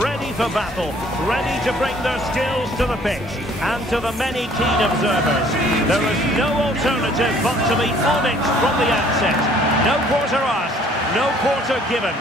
ready for battle, ready to bring their skills to the pitch. And to the many keen observers, there is no alternative but to be on it from the outset. No quarter asked, no quarter given.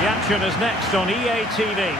The action is next on EA TV.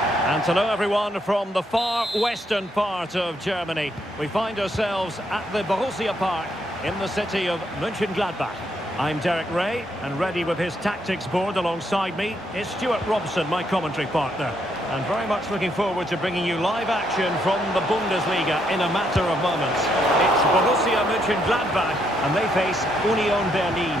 And hello everyone from the far western part of Germany. We find ourselves at the Borussia Park in the city of Mönchengladbach. I'm Derek Ray, and ready with his tactics board alongside me is Stuart Robson, my commentary partner. And very much looking forward to bringing you live action from the Bundesliga in a matter of moments. It's Borussia Mönchengladbach, and they face Union Berlin.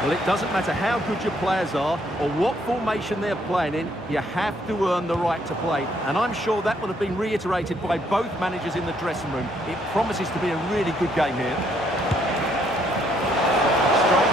Well, it doesn't matter how good your players are or what formation they're playing in, you have to earn the right to play. And I'm sure that will have been reiterated by both managers in the dressing room. It promises to be a really good game here.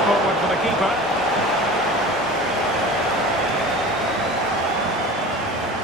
Forward for the keeper.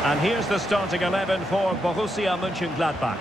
And here's the starting 11 for Borussia Mönchengladbach.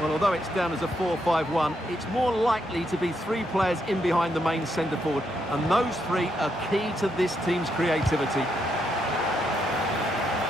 Well, although it's down as a 4-5-1, it's more likely to be three players in behind the main centre forward, and those three are key to this team's creativity.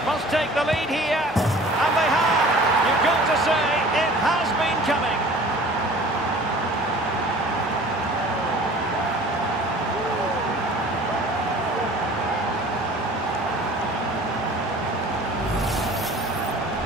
Must take the lead here, and they have. You've got to say, it has been coming.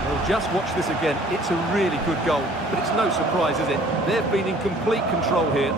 Well, just watch this again. It's a really good goal, but it's no surprise, is it? They've been in complete control here.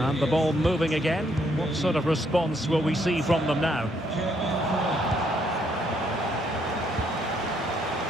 And the ball moving again. What sort of response will we see from them now?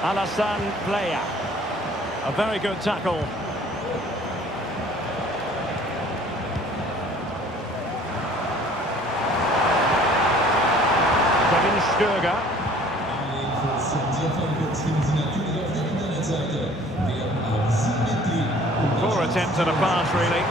Alassane Pléa. A very good tackle. Stöger. Poor attempt at a pass, really.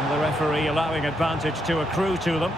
And the referee allowing advantage to accrue to them.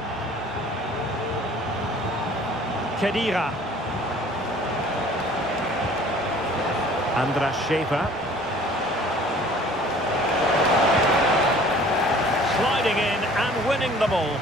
Khedira. Andras Schäfer. Sliding in and winning the ball.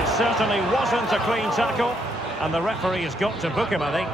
It certainly wasn't a clean tackle, and the referee has got to book him, I think.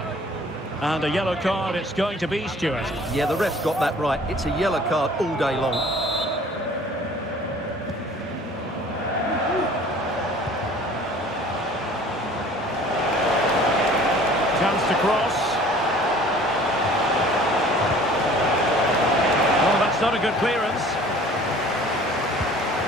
And a yellow card it's going to be, Stuart. Yeah, the ref's got that right. It's a yellow card all day long. Chance to cross. Oh, that's not a good clearance.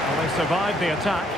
Well, they survived the attack.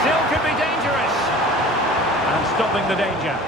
Still could be dangerous. And stopping the danger.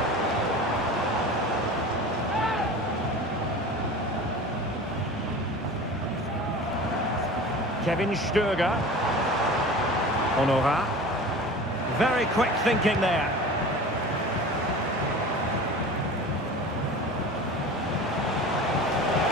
Kevin Stöger. Honorat. Very quick thinking there.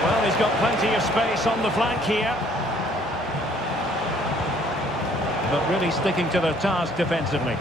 Well, he's got plenty of space on the flank here. But really sticking to their task defensively.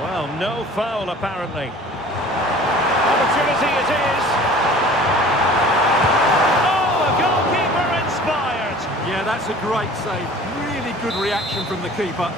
Well, no foul apparently. Opportunity it is. A great save. Really good reaction from the keeper.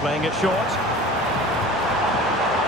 Playing it short.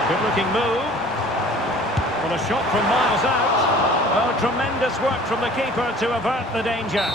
Good looking move. Well, a shot from miles out. Oh, tremendous work from the keeper to avert the danger.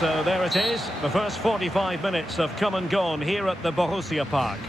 So there it is, the first 45 minutes have come and gone here at the Borussia Park.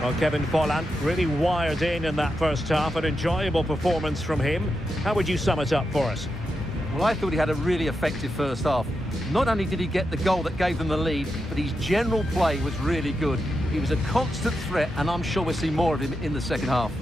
Well, Kevin Volland really wired in in that first half, an enjoyable performance from him. How would you sum it up for us? Well, I thought he had a really effective first half. Not only did he get the goal that gave them the lead, but his general play was really good. He was a constant threat, and I'm sure we'll see more of him in the second half.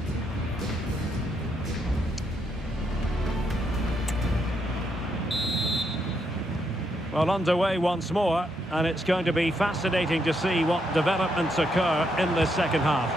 Well, underway once more, and it's going to be fascinating to see what developments occur in the second half.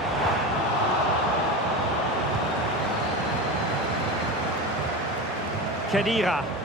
Khedira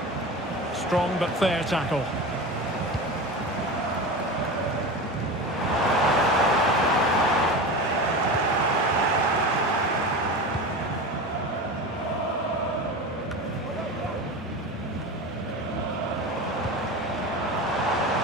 Strong but fair tackle.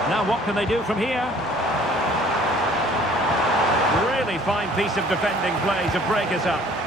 Now what can they do from here? Really fine piece of defending play to break us up.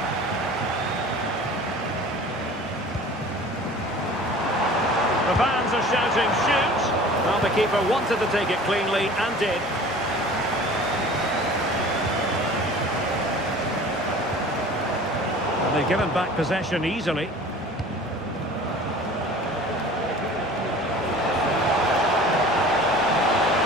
The fans are shouting, shoot! Well, the keeper wanted to take it cleanly and did. And they've given back possession easily.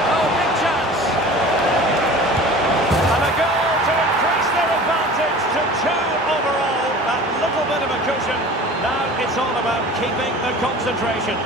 Oh, big chance! And a goal to increase their advantage to two overall. That little bit of a cushion. Now it's all about keeping the concentration.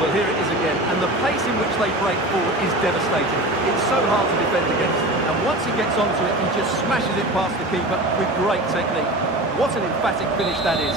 Well, here it is again, and the pace in which they break forward is devastating. It's so hard to defend against, and once he gets onto it, he just smashes it past the keeper with great technique. What an emphatic finish that is.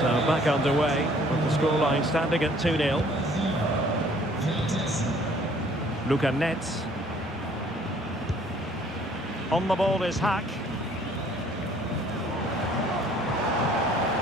So back underway with the scoreline standing at 2-0. Luca Netz. On the ball is Hack.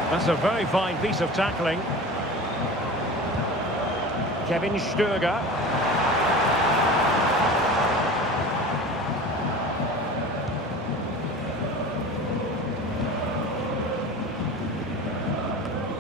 That's a very fine piece of tackling. Kevin Stöger.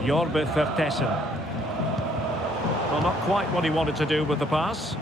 Yorbe Vertessen. Well, not quite what he wanted to do with the pass.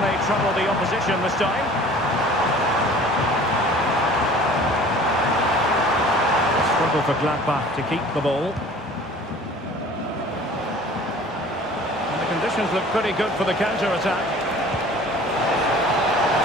They trouble the opposition this time? Struggle for Gladbach to keep the ball. And the conditions look pretty good for the counter-attack.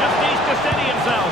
Just needs to steady himself.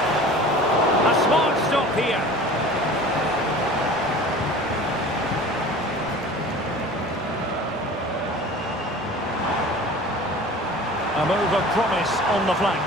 A smart stop here. A move of promise on the flank.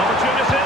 Opportunity.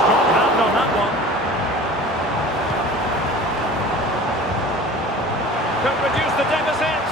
Strong hand on that one. Could reduce the deficit.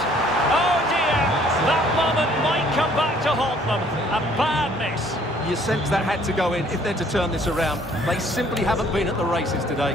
Oh dear. That moment might come back to haunt them. A bad miss. You sense that had to go in if they're to turn this around. They simply haven't been at the races today.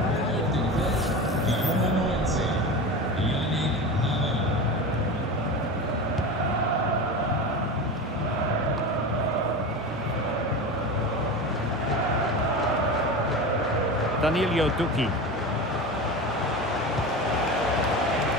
Danilho Doekhi.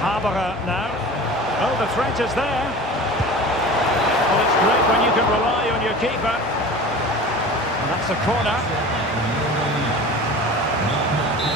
Haberer now. Oh, the threat is there. Well, it's great when you can rely on your keeper. And that's a corner.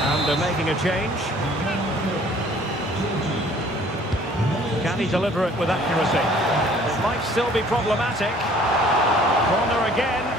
And they're making a change. Can he deliver it with accuracy? It might still be problematic. Corner again.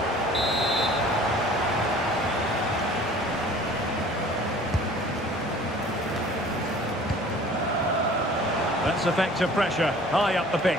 That's effective pressure, high up the pitch.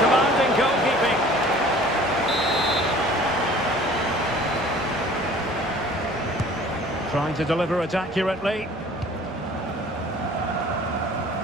Commanding goalkeeping. Trying to deliver it accurately.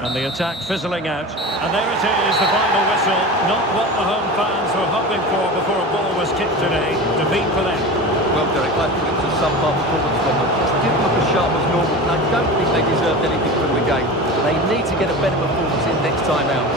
And the attack fizzling out. And there it is, the final whistle. Not what the home fans were hoping for before a ball was kicked today. Defeat for them. Well, Derek, I think it was a subpar performance from them. Just didn't look as sharp as normal. and I don't think they deserved anything from the game. They need to get a better performance in next time out.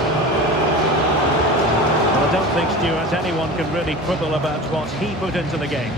Well, I don't think, Stuart, anyone can really quibble about what he put into the game.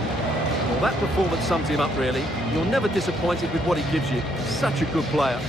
Well, that performance sums him up, really. You're never disappointed with what he gives you. Such a good player.